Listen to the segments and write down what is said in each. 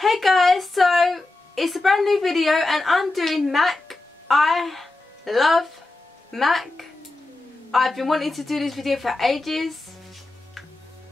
Hey guys, so it's a brand new video and I'm doing MAC. I love MAC. I've been wanting to do this video for ages.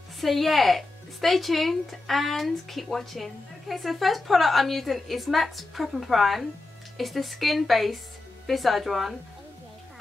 So yeah, stay tuned and keep watching. Okay, so the first product I'm using is MAC's Prep and Prime. It's the skin based Visage one.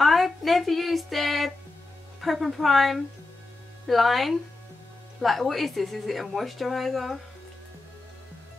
I've never used their Prep and Prime line. Like what is this? Is it a moisturiser?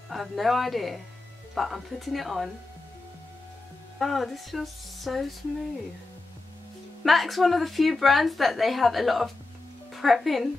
I have no idea. But I'm putting it on. Oh, this feels so smooth. MAC's one of the few brands that they have a lot of prepping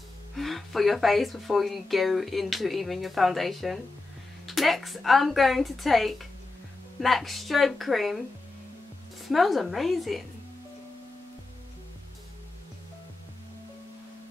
for your face before you go into even your foundation. Next, I'm going to take MAC Strobe Cream. It smells amazing.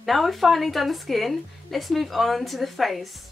Now we've finally done the skin, let's move on to the face.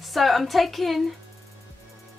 So I'm taking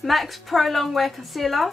MAC's Pro Longwear Concealer.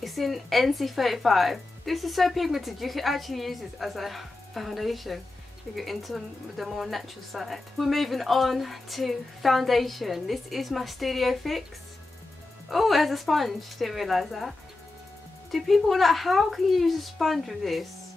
It's in NC35. This is so pigmented, you can actually use this as a foundation if you're into the more natural side. We're moving on to foundation. This is my Studio Fix. Oh, it has a sponge, didn't realise that. Do people like, how can you use a sponge with this?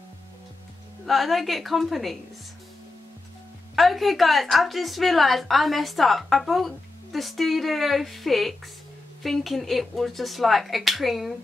Like, I don't get companies. Okay guys, I've just realised I messed up. I bought the Studio Fix thinking it was just like a cream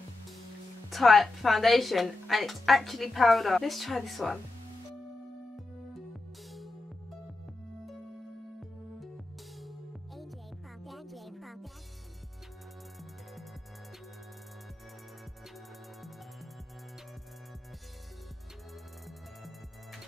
type foundation and it's actually powder. Let's try this one.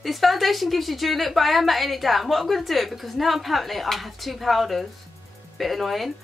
This foundation gives you dewy look but I am matting it down. What I'm going to do, because now apparently I have two powders, bit annoying.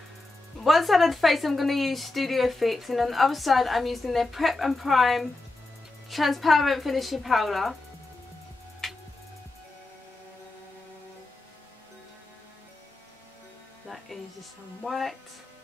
One side of the face I'm going to use Studio Fix and on the other side I'm using their Prep and Prime Transparent Finishing Powder. That is just some white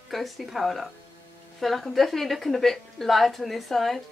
ghostly powder. I feel like I'm definitely looking a bit light on this side.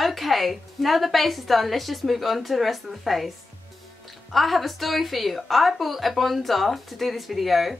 Okay, now the base is done, let's just move on to the rest of the face. I have a story for you. I bought a bronzer to do this video.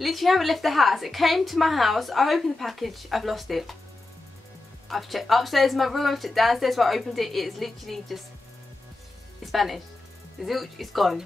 Literally haven't left the house. It came to my house, I opened the package, I've lost it. I've checked upstairs in my room, I've checked downstairs where I opened it, it's literally just, it's vanished. It's gone.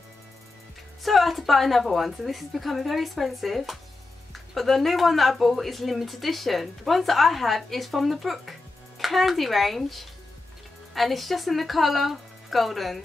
So I had to buy another one, so this is becoming very expensive. But the new one that I bought is limited edition. The ones that I have is from the Brooke candy range and it's just in the colour golden.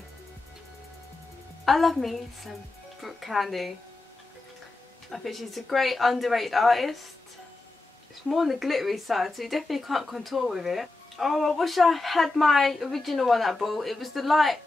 I love me some Brooke Candy. I think she's a great underrated artist. It's more on the glittery side so you definitely can't contour with it. Oh I wish I had my original one that I bought. It was the light,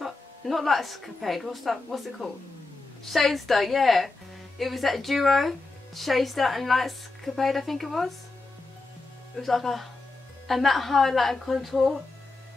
not, not light escapade, what's that, what's it called? Shadester, yeah. It was that duo, Shadester and light escapade I think it was. It was like a a matte highlight and contour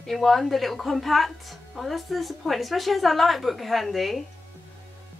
in one, the little compact. Oh, that's disappointing, especially as I like Brooke Candy.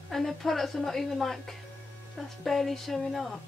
And the products are not even like, that's barely showing up.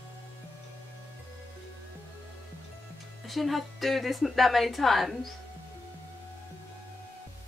I shouldn't have to do this that many times.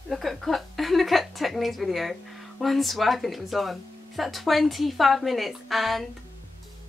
Look at look at Technique's video. One swipe and it was on. It's at 25 minutes and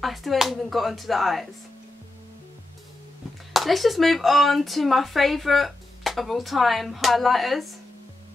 I still haven't even got onto the eyes. Let's just move on to my favourite of all time highlighters.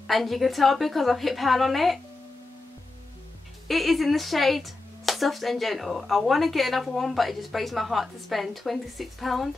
And you can tell because I've hit pan on it. It is in the shade Soft and Gentle. I want to get another one but it just breaks my heart to spend £26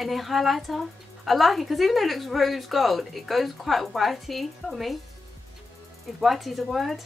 in a highlighter. I like it because even though it looks rose gold, it goes quite whitey for me. If whitey is a word.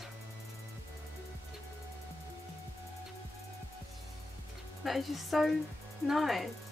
That is just so nice.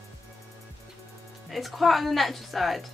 It's quite on the natural side.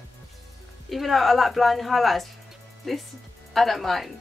Even though I like blinding highlights, this I don't mind.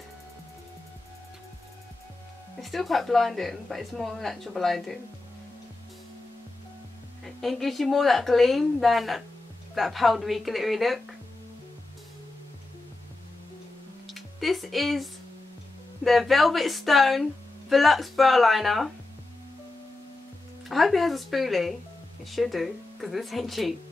It's still quite blinding, but it's more natural blinding. It gives you more that gleam than that, powdery glittery look. This is the Velvet Stone Veluxe Brow Liner. I hope it has a spoolie. It should do, because this ain't cheap.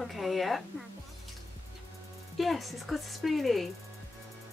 Okay, yeah. Yes, it's got a spoolie.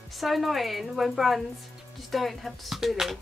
So annoying when brands just don't have to spoolie.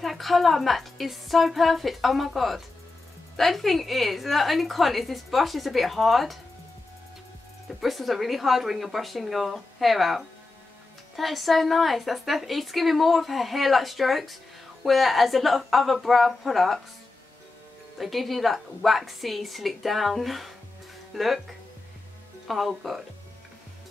That colour match is so perfect. Oh my god. The only thing is, the only con is this brush is a bit hard. The bristles are really hard when you're brushing your hair out. That is so nice. That's definitely it's giving more of her hair-like strokes, whereas a lot of other brow products they give you that waxy, slick down look. Oh god.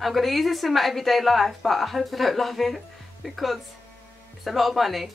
I'm gonna use this in my everyday life, but I hope I don't love it because it's a lot of money.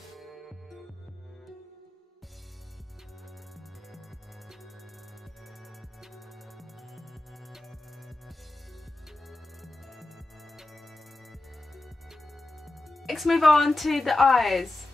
Let's move on to the eyes.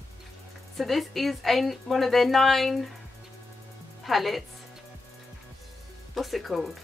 So this is a one of their nine palettes. What's it called?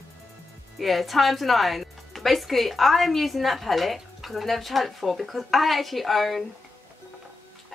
Yeah, times nine. Basically, I'm using that palette because I've never tried it before because I actually own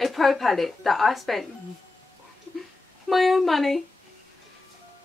a pro palette that I spent my own money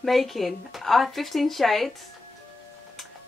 making. I have 15 shades.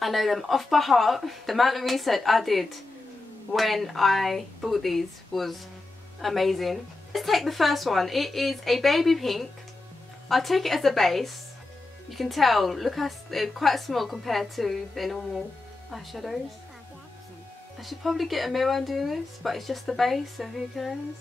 I know them off by heart. The amount of research I did when I bought these was amazing. Let's take the first one. It is a baby pink. I'll take it as a base. You can tell, look how they're quite small compared to their normal eyeshadows. I should probably get a mirror and do this, but it's just the base, so who cares?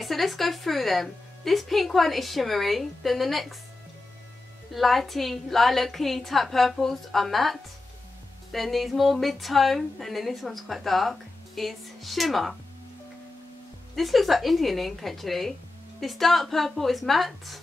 So let's go through them. This pink one is shimmery, then the next lighty, lilac-y type purples are matte. Then these more mid-tone, and then this one's quite dark, is shimmer. This looks like Indian ink actually. This dark purple is matte.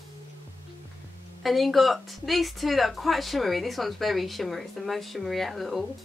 And then got these two that are quite shimmery. This one's very shimmery. It's the most shimmery out of all.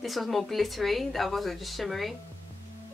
This one's more glittery. Others are just shimmery.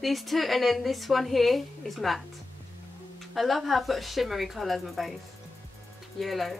These two and then this one here is matte. I love how I put a shimmery colour as my base. Yellow.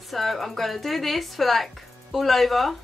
So I'm going to do this for like all over.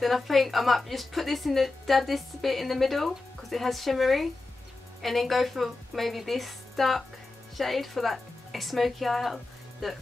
Then I think I might just put this in the, dab this bit in the middle because it has shimmery. And then go for maybe this dark shade for that a smoky eye. Look,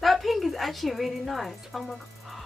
that pink is actually really nice. Oh my god.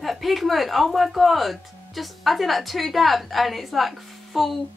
That pigment, oh my god. Just, I did like two dabs and it's like full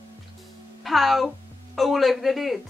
pow all over the lid.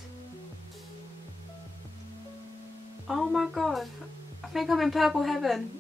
Oh my god. I think I'm in purple heaven.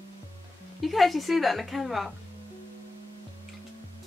You can actually see that in the camera.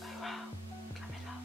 Oh wow, I'm in love.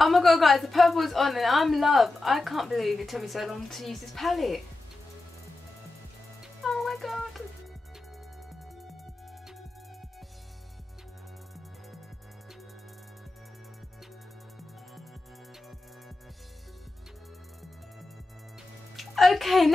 Oh my god guys, the purple is on and I'm love. I can't believe it took me so long to use this palette.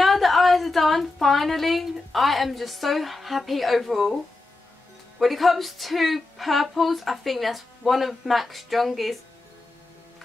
Now the eyes are done, finally, I am just so happy overall. When it comes to purples, I think that's one of MAC's strongest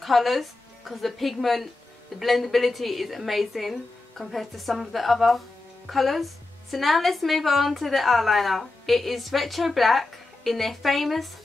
colours because the pigment, the blendability is amazing compared to some of the other colours. So now let's move on to the eyeliner. It is Retro Black in their famous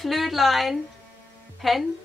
Fluid Line pen.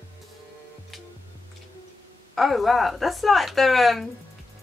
Oh wow, that's like the um,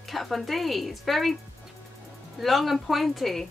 Kat Von D. It's very long and pointy.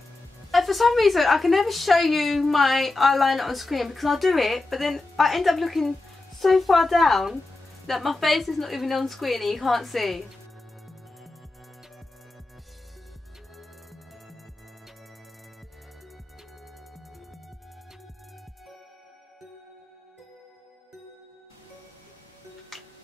And for some reason I can never show you my eyeliner on screen because I'll do it but then I end up looking so far down that my face is not even on screen and you can't see.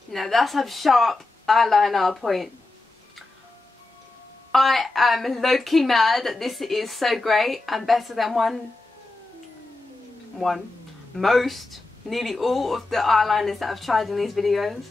Now that's a sharp eyeliner point. I am um, low-key mad that this is so great and better than one, one, most, nearly all of the eyeliners that I've tried in these videos.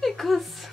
Because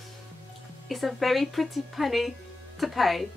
it's a very pretty penny to pay.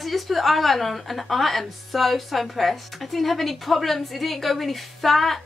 I just put the eyeliner on and I am so so impressed. I didn't have any problems, it didn't go really fat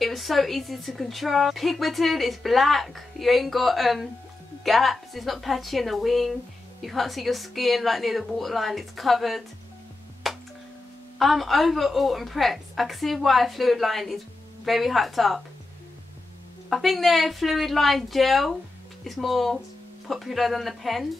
it was so easy to control. Pigmented, it's black. You ain't got um, gaps. It's not patchy in the wing. You can't see your skin like near the waterline, it's covered. I'm overall impressed. I can see why Fluid Line is very hyped up. I think their Fluid Line gel is more popular than the pen.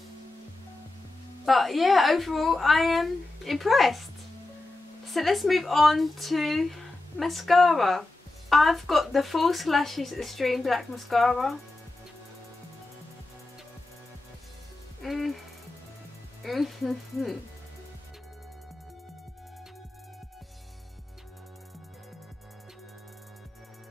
But yeah, overall I am impressed. So let's move on to mascara. I've got the False Lashes Extreme Black Mascara. Mm. Mm -hmm.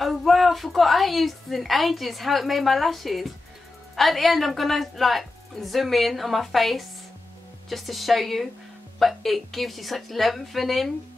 Oh wow, I forgot I used this in ages, how it made my lashes. At the end I'm gonna like zoom in on my face just to show you, but it gives you such lengthening.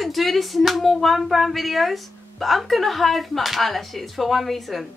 Don't do this in normal one brand videos, but I'm gonna hide my eyelashes for one reason.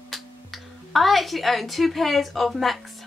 I actually own two pairs of MAC's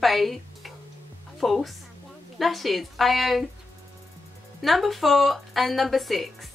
Fake False lashes. I own number four and number six.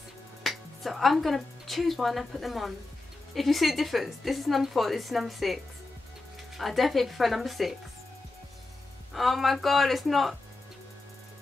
So I'm to choose one and put them on. If you see the difference, this is number four, this is number six. I definitely prefer number six. Oh my god, it's not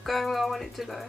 going where I want it to go.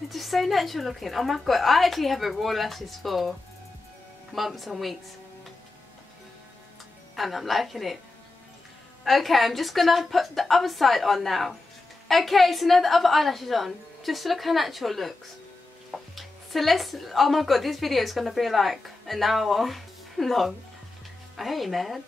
They're just so natural looking. Oh my god, I actually haven't worn lashes for months and weeks. And I'm liking it. Okay, I'm just going to put the other side on now. Okay, so now the other eyelash is on. Just look how natural looks. So let's, oh my god, this video is going to be like an hour long. I hate you mad.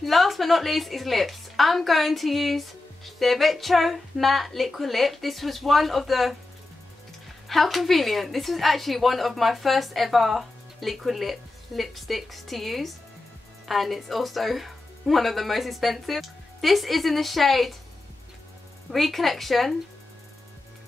Last but not least is lips. I'm going to use the Retro Matte Liquid Lip. This was one of the, how convenient. This was actually one of my first ever liquid lip lipsticks to use. And it's also one of the most expensive. This is in the shade Reconnection.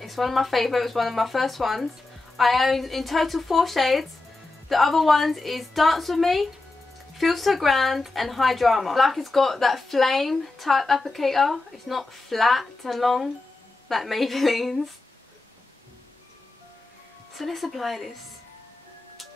It's one of my favourites, it's one of my first ones. I own in total four shades. The other ones is Dance With Me, Feel So Grand and High Drama. Like it's got that flame type applicator. It's not flat and long like Maybelline's. So let's apply this.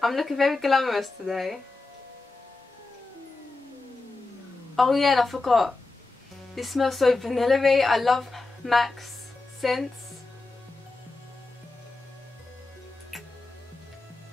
I'm looking very glamorous today. Oh yeah, and I forgot. This smells so vanilla-y. I love MAC's scents.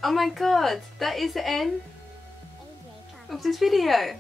Oh my god, that is the end of this video.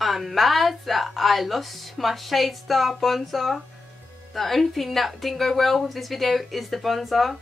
I'm mad that I lost my Shadester bronzer. The only thing that didn't go well with this video is the bronzer.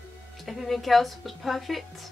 Everything else was perfect.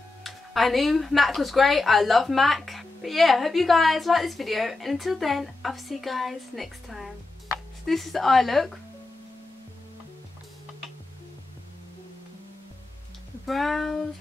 I knew MAC was great. I love MAC. But yeah, I hope you guys like this video. And until then, I'll see you guys next time. So this is the eye look. The brows.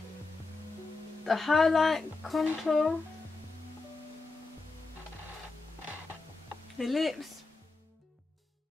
The highlight contour. The lips.